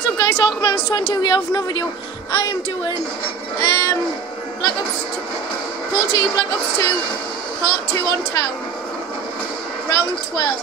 What's up guys, Hawkman 22 here with another video. I am doing um, Black Ops 2, Call Duty Black Ops 2 Part 2 on Town. Round 12.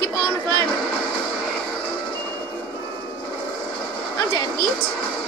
Keep on climbing. I'm dead neat.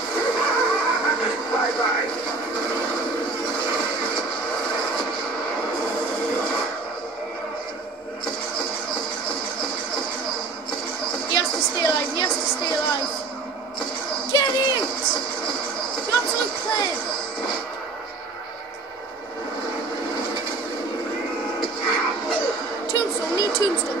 Tombstone, need tombstone.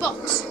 Box.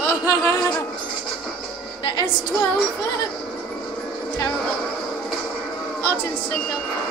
The S12. Terrible. Art instinct though.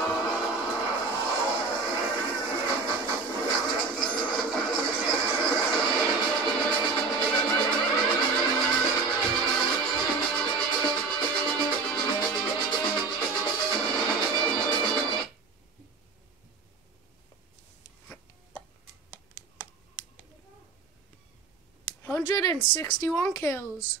61 kills.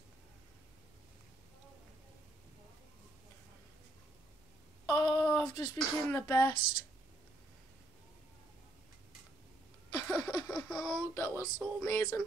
Oh, I've just become the best. oh, that was so amazing.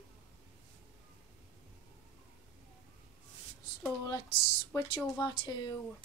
So let's switch over to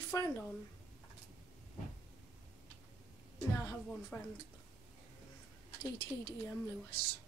Friend on. Now I have one friend. DTDM Lewis.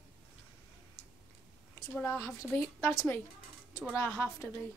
That's what I have to be. That's me. That's what I have to be.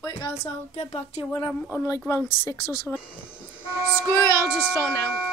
Wait guys, I'll get back to you when I'm on like round six or something. Screw it, I'll just start now.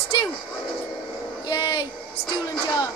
Stu. Yay, Stuhlinger.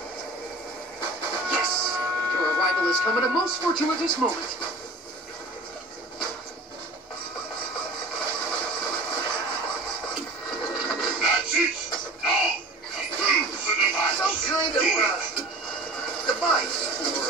Yes! Your arrival has come at a most fortuitous moment. That's it. Now, complete the device. Some kind of, uh, device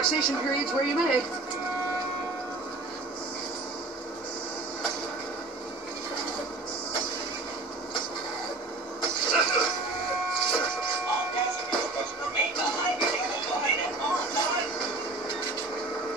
relaxation periods where you may.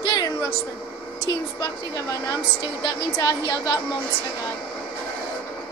Get in, Russman. Team's back together and I'm Stu. That means I hear that monster guy.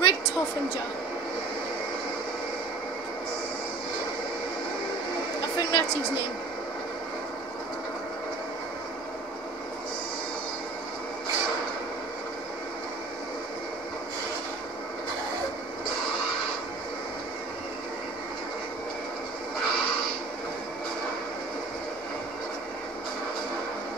Rick Toffinger. I think that's his name.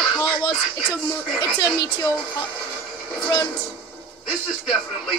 That part was, it's a it's a meteor front. This is definitely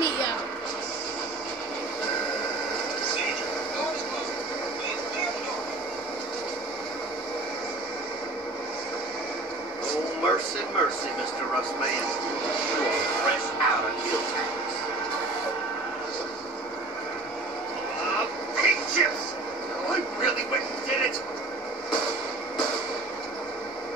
got the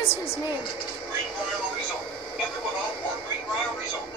is his name? Greenbrier Resort. Everyone on board Greenbrier Resort.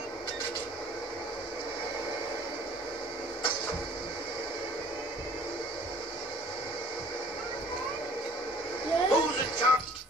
Yeah. Who's in charge?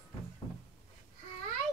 Hi.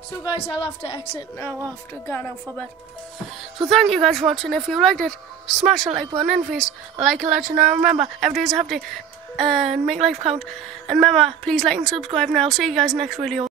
So guys, I'll have to exit now after going out for bed. So thank you guys for watching. If you liked it, smash the like button in face, like a legend, and remember, every day is a happy day, and make life count. And remember, please like and subscribe, and I'll see you guys next video.